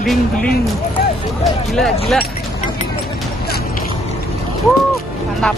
bling bling. Gila gila. Wuh, mantap.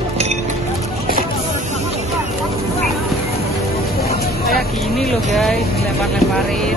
Kayak gini loh guys lempar-lemparin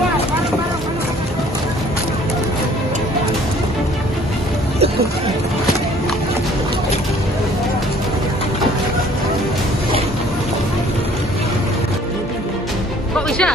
kok bisa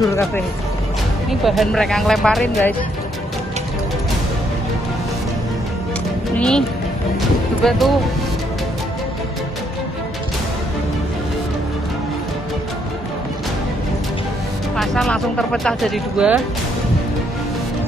sur kafe ini bahan mereka ngelemparin guys. Nih juga tuh. Masa langsung terpecah jadi dua.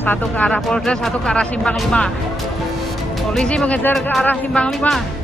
Satu ke arah Polda satu ke arah Simpang 5 polisi mengejar ke arah Simpang 5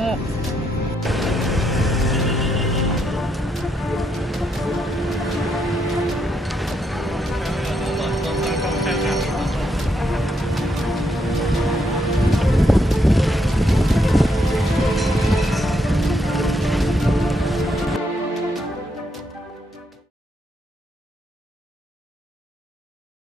も